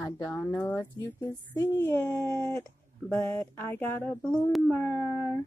I don't know if you can see it, but I got a bloomer.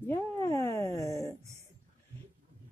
Yes.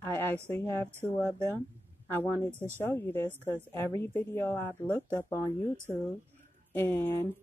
I actually have two of them. I wanted to show you this because every video I've looked up on YouTube and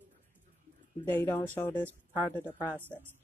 they don't show this part of the process.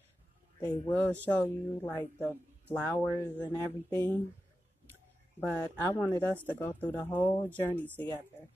They will show you like the flowers and everything, but I wanted us to go through the whole journey together.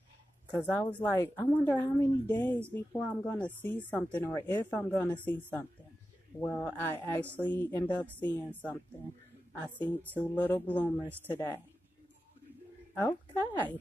Because I was like, I wonder how many days before I'm going to see something or if I'm going to see something. Well, I actually end up seeing something. I seen two little bloomers today. Okay.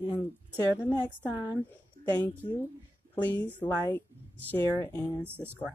Until the next time, thank you. Please like, share, and subscribe.